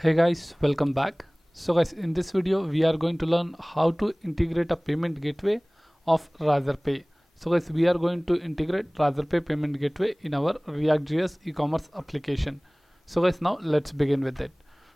hey guys welcome back. So guys in this video we are going to learn how to integrate a payment gateway of razorpay so guys we are going to integrate razorpay payment gateway in our react.js e-commerce application. So guys now let's begin with it.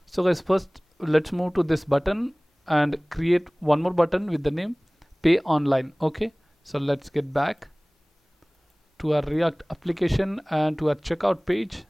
So guys first let's move to this button and create one more button with the name pay online okay? So let's get back to our react application and to our checkout page.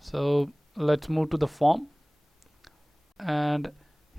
So let's move to the form. And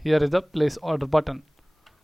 here is the place order button.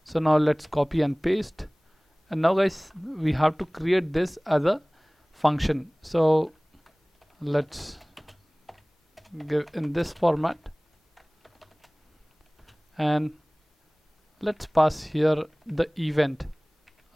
So now let's copy and paste. And now guys we have to create this as a function. So let's give in this format. And let's pass here the event.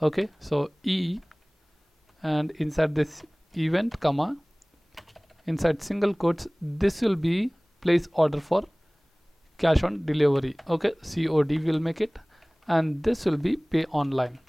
Okay so e. And inside this event comma inside single quotes this will be place order for cash on delivery. Okay COD will make it. And this will be pay online.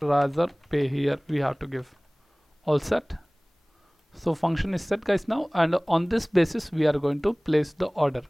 Rather pay here we have to give. All set? So function is set guys now. And on this basis we are going to place the order.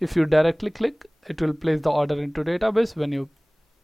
If you directly click it will place the order into database. When you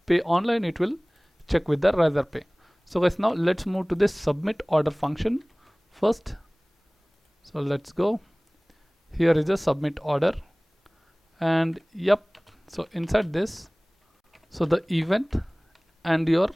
pay online it will check with the rather razorpay so guys now let's move to this submit order function. First so let's go. Here is a submit order. And yep so inside this so the event and your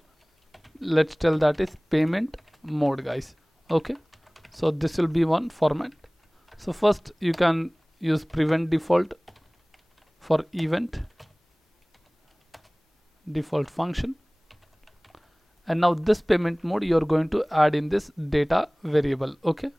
let's tell that is payment mode guys. Okay? So this will be one format. So first you can use prevent default for event default function. And now this payment mode you're going to add in this data variable. Okay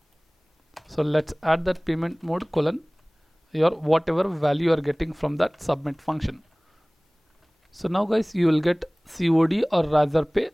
so let's add that payment mode colon your whatever value you are getting from that submit function. So now guys you will get COD or Razorpay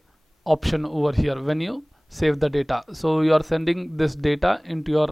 option over here when you save the data. So you are sending this data into your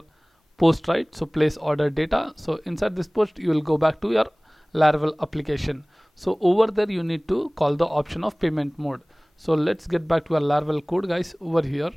post right? So place order data. So inside this post you will go back to your Laravel application. So over there you need to call the option of payment mode. So let's get back to our Laravel code guys over here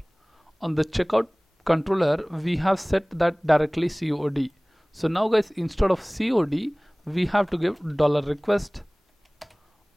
on the checkout controller we have set that directly COD so now guys instead of COD we have to give dollar request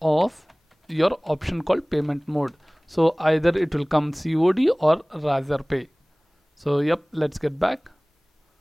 of your option called payment mode. So either it will come COD or Razorpay so yep let's get back.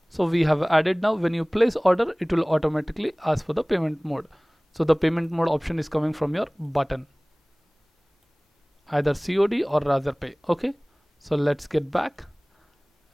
So we have added now when you place order it will automatically ask for the payment mode. So the payment mode option is coming from your button. Either COD or Razorpay okay? So let's get back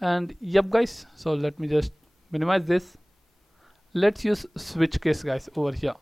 and yep guys. So let me just minimize this. Let's use switch case guys over here.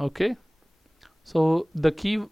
Okay. So the key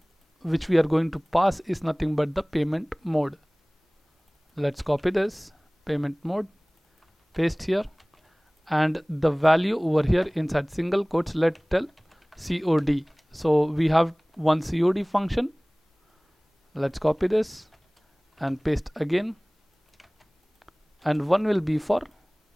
which we are going to pass is nothing but the payment mode. Let's copy this. Payment mode. Paste here. And the value over here inside single quotes let's tell COD so we have one COD function. Let's copy this and paste again. And one will be for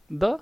the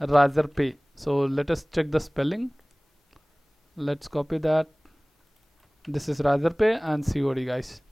Razorpay so let us check the spelling. Let's copy that. This is Razorpay and COD guys.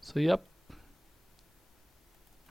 So yep.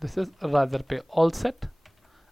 This is Razorpay all set.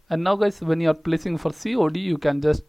And now guys when you are placing for COD you can just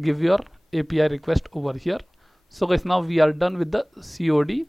give your API request over here. So guys now we are done with the COD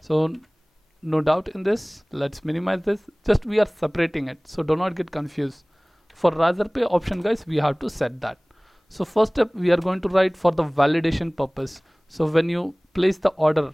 so no doubt in this. Let's minimize this. Just we are separating it. So do not get confused. For razorpay option guys we have to set that. So first step we are going to write for the validation purpose. So when you place the order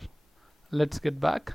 let's get back.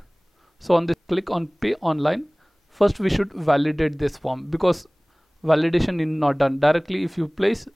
So on this click on pay online. First we should validate this form because validation is not done. Directly if you place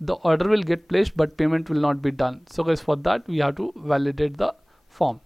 the order will get placed but payment will not be done. So guys for that we have to validate the form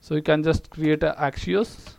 so you can just create a axios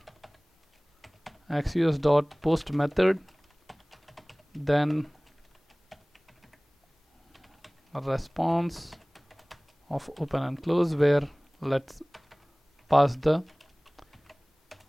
axios dot post method then a response of open and close where let's pass the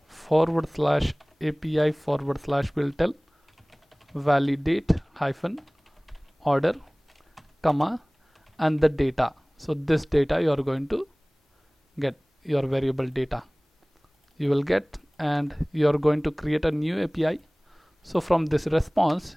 forward slash API forward slash will tell validate hyphen order comma and the data. So this data you are going to get your variable data. You will get and you are going to create a new API so from this response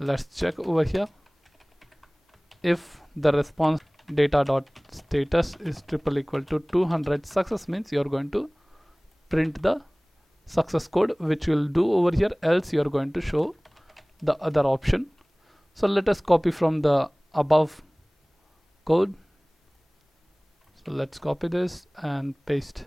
let's check over here. If the response data dot status is triple equal to 200 success means you're going to print the success code which will do over here else you're going to show the other option. So let us copy from the above code so let's copy this and paste.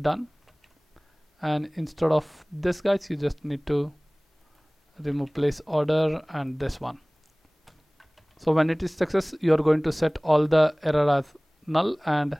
Done. And instead of this guys you just need to remove place order and this one. So when it is success you are going to set all the error as null. And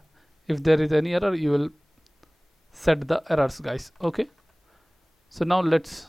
if there is any error you will set the errors guys. Okay? So now let's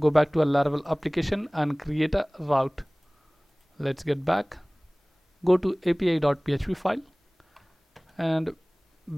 go back to a Laravel application and create a route. Let's get back go to api.php file. And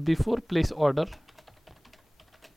before place order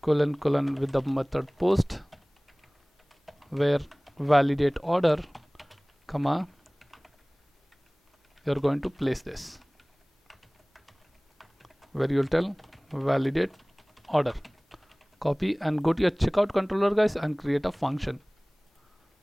colon colon with the method post where validate order comma you're going to place this where you'll tell validate order. Copy and go to your checkout controller guys and create a function.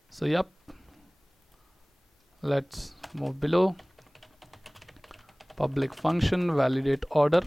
So yep let's move below public function validate order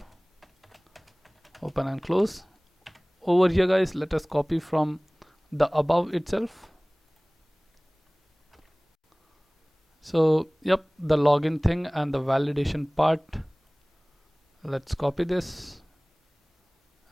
open and close. Over here guys let us copy from the above itself. So yep the login thing and the validation part. Let's copy this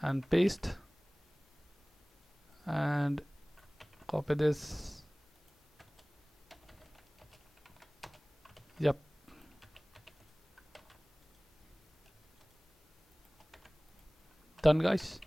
and paste. And copy this. Yep done guys.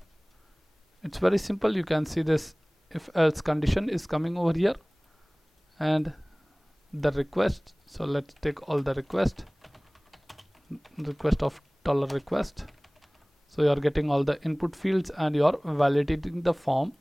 It's very simple. You can see this if else condition is coming over here. And the request so let's take all the request. Request of dollar request. So you are getting all the input fields and you are validating the form.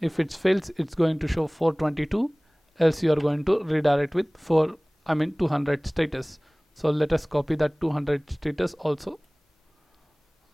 If it fails it's going to show 422 else you are going to redirect with 4 I mean 200 status. So let us copy that 200 status also.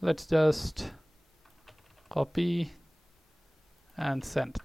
Let's just copy and send.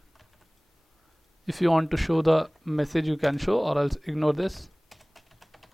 If you want to show the message you can show or else ignore this.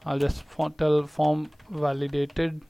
I'll just tell form validated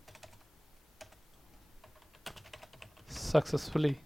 successfully.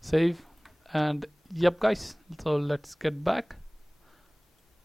Save and yep guys. So let's get back.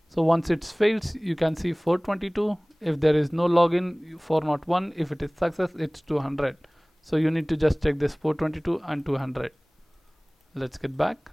So once it fails you can see 422 if there is no login 401 if it is success it's 200 so you need to just check this 422 and 200 let's get back.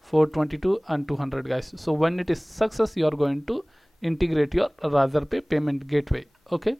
422 and 200 guys. So when it is success you are going to integrate your Razorpay payment gateway. Okay?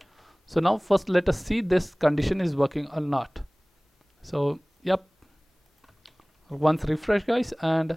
So now first let us see this condition is working or not. So yep. Once refresh guys and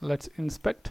let's inspect.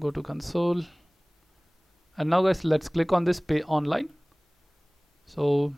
Go to console and now guys let's click on this pay online. So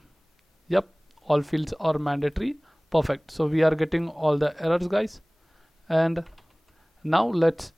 yep all fields are mandatory. Perfect. So we are getting all the errors guys. And now let's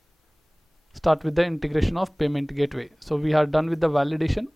start with the integration of payment gateway. So we are done with the validation.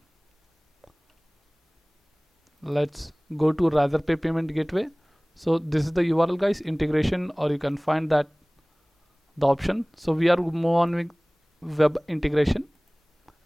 Let's go to Razorpay payment gateway. So this is the URL guys integration or you can find that the option. So we are move on with web integration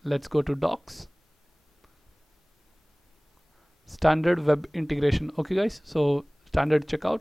let's go to docs. Standard web integration. Okay guys. So standard checkout.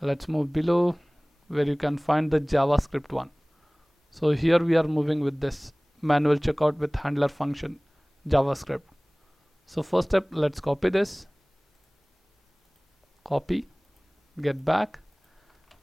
Let's move below where you can find the javascript one. So here we are moving with this manual checkout with handler function javascript. So first step let's copy this. Copy. Get back.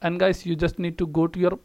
And guys you just need to go to your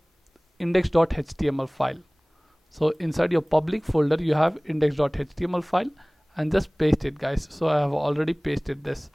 index.html file so inside your public folder you have index.html file and just paste it guys. So I have already pasted this.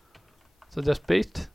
So just paste.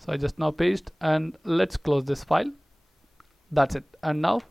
So I just now paste and let's close this file. That's it. And now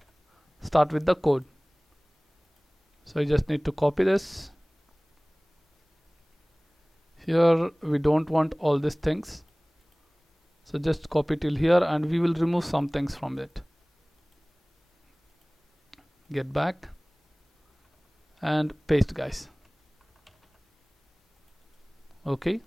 start with the code. So you just need to copy this. Here we don't want all these things. So just copy till here and we will remove some things from it get back and paste guys. Okay.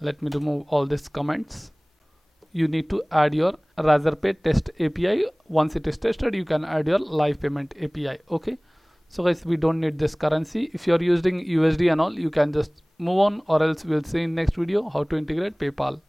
Let me remove all these comments. You need to add your razorpay test api once it is tested you can add your live payment api okay. So guys we don't need this currency. If you are using usd and all you can just move on or else we'll see in next video how to integrate paypal.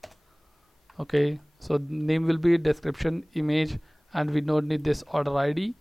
Okay. So name will be description image and we don't need this order id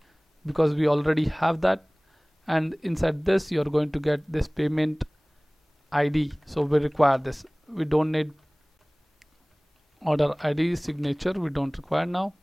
because we already have that. And inside this you're going to get this payment id so we require this. We don't need order id signature we don't require now.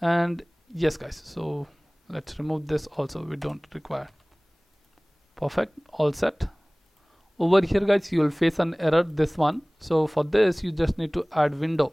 And yes guys so let's remove this also we don't require. Perfect. All set. Over here guys you will face an error this one. So for this you just need to add window.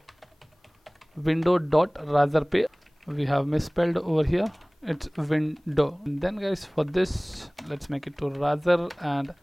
Window dot razorpay we have misspelled over here. It's window. And then guys for this let's make it to razor and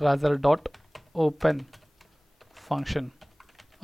razor dot open function.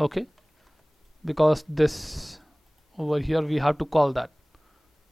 Okay? Because this over here we have to call that.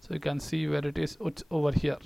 So you can see where it is. It's over here.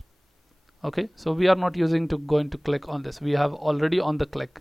Okay? So we are not using to going to click on this. We have already on the click.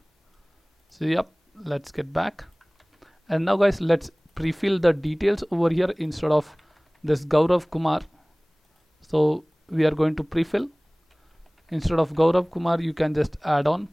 So yep. Let's get back. And now guys let's pre-fill the details over here instead of this Gaurav Kumar. So we are going to pre-fill. Instead of Gaurav Kumar you can just add on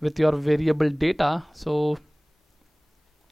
with your variable data. So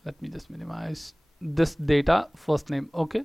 let me just minimize this data first name okay?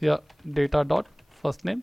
Here data dot first name.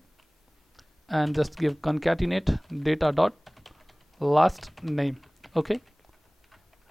And just give concatenate data dot last name okay?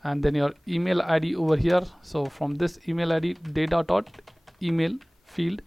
And then your email id over here. So from this email id data dot email field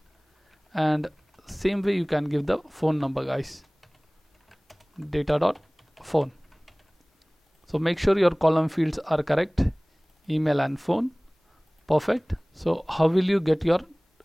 and same way you can give the phone number guys. Data dot phone. So make sure your column fields are correct email and phone. Perfect. So how will you get your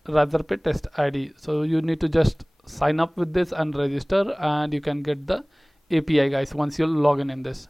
razorpay test id so you need to just sign up with this and register and you can get the api guys once you log in in this.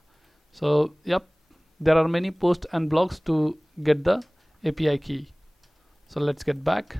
So yep there are many posts and blogs to get the api key so let's get back.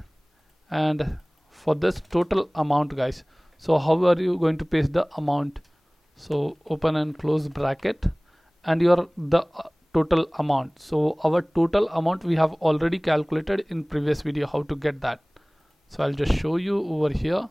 And for this total amount guys so how are you going to paste the amount? So open and close bracket and your the uh, total amount. So our total amount we have already calculated in previous video how to get that. So I'll just show you over here.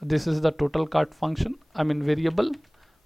This is the total cart function I mean variable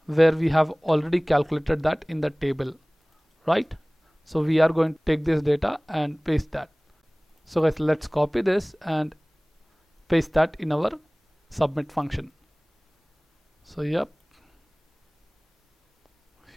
where we have already calculated that in the table right? So we are going to take this data and paste that so guys let's copy this and paste that in our submit function. So yep.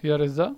Here is the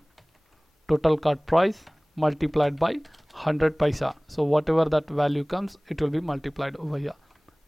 total cart price multiplied by 100 paisa. So whatever that value comes it will be multiplied over here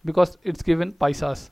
because it's given paisas.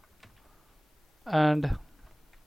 And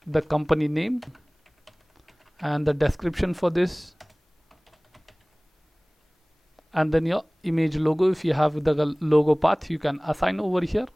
the company name and the description for this and then your image logo if you have the logo path you can assign over here.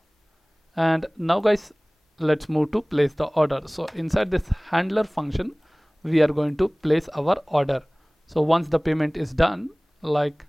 And now guys let's move to place the order. So inside this handler function we are going to place our order. So once the payment is done like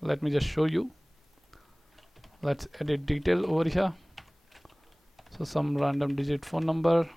let me just show you. Let's edit detail over here. So some random digit phone number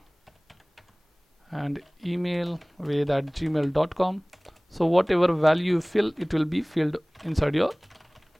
and email with at gmail.com so whatever value you fill it will be filled inside your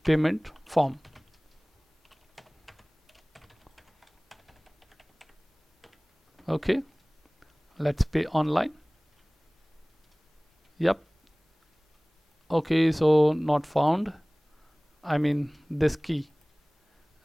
payment form. Okay. Let's pay online. Yep. Okay so not found. I mean this key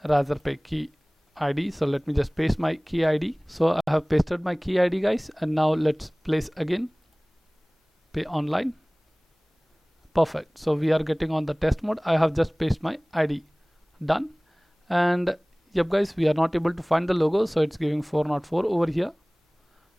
rather pay key id so let me just paste my key id so I have pasted my key id guys. And now let's place again. Pay online perfect. So we are getting on the test mode. I have just pasted my ID done. And yep guys we are not able to find the logo so it's giving 404 over here.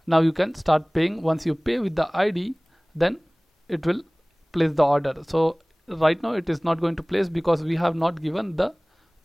Now you can start paying. Once you pay with the ID then it will place the order. So right now it is not going to place because we have not given the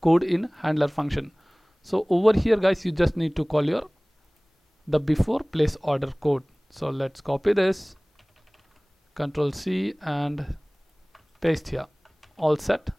code in handler function. So over here guys you just need to call your the before place order code. So let's copy this. Control C and paste here. All set.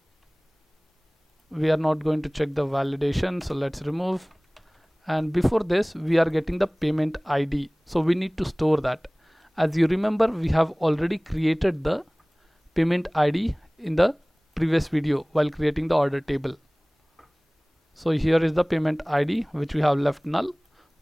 We are not going to check the validation so let's remove. And before this we are getting the payment ID so we need to store that. As you remember we have already created the payment ID in the previous video while creating the order table. So here is the payment ID which we have left null.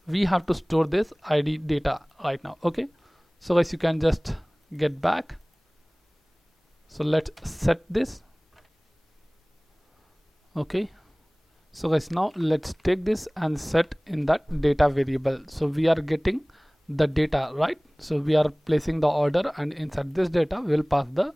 We have to store this ID data right now okay? So guys you can just get back so let's set this. Okay. So guys now let's take this and set in that data variable. So we are getting the data right? So we are placing the order and inside this data we'll pass the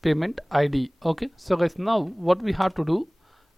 payment id okay. So guys now what we have to do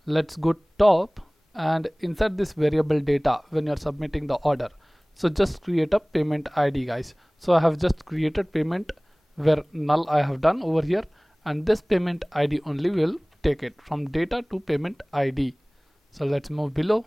let's go top and insert this variable data when you're submitting the order. So just create a payment id guys. So i have just created payment where null i have done over here and this payment id only will take it from data to payment id so let's move below.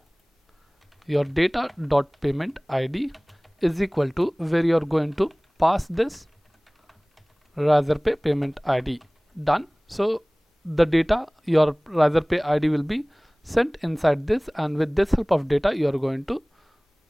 Your data dot payment id is equal to where you're going to pass this Razorpay payment id done. So the data your Razorpay ID will be sent inside this and with this help of data you are going to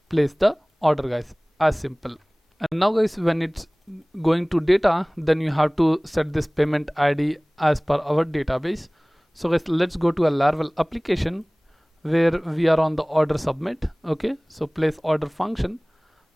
place the order guys. As simple and now guys when it's going to data then you have to set this payment ID as per our database. So guys let's go to a Laravel application where we are on the order submit okay? So place order function.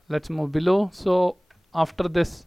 Let's move below. So after this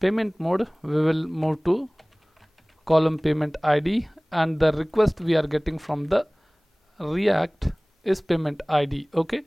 payment mode we will move to column payment ID and the request we are getting from the React is payment ID okay?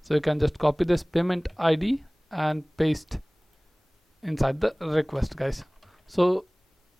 So you can just copy this payment ID and paste inside the request guys. So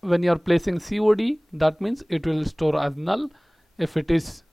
when you are placing COD that means it will store as null. If it is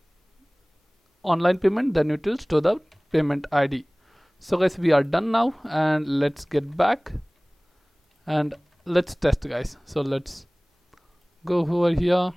online payment then it will store the payment ID so guys we are done now and let's get back and let's test guys. So let's go over here.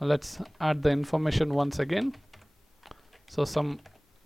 Let's add the information once again. So some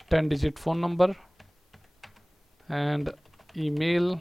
10 digit phone number and email.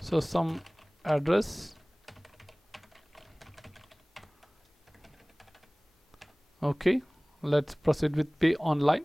So some address. Okay let's proceed with pay online.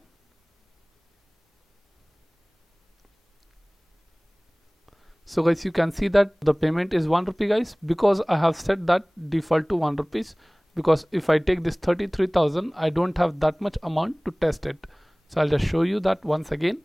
So guys you can see that the payment is 1 rupee guys because I have set that default to 1 rupees. Because if I take this 33,000 I don't have that much amount to test it. So I'll just show you that once again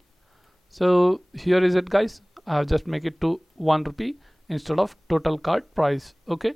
so here is it guys. I have just make it to 1 rupee instead of total card price okay?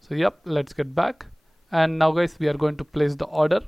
So yep let's get back. And now guys we are going to place the order.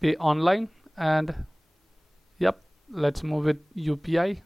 Pay online and yep let's move with UPI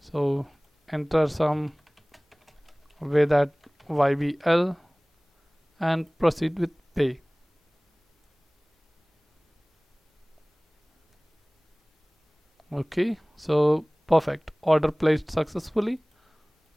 so enter some way that YBL and proceed with pay okay so perfect. Order placed successfully.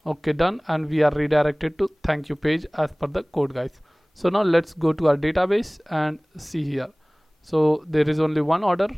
Okay done. And we are redirected to thank you page as per the code guys. So now let's go to our database and see here. So there is only one order.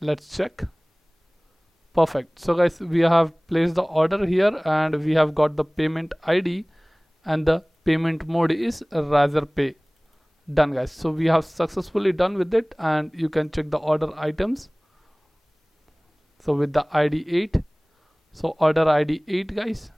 Let's check. Perfect. So guys we have placed the order here and we have got the payment id and the payment mode is Razorpay. Done guys. So we have successfully done with it and you can check the order items so with the id 8 so order id 8 guys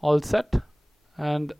all set and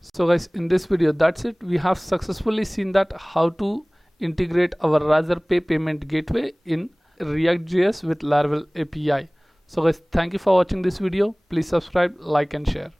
so guys in this video that's it we have successfully seen that how to integrate our Razorpay payment gateway in React.js with Laravel API. So guys, thank you for watching this video. Please subscribe, like and share.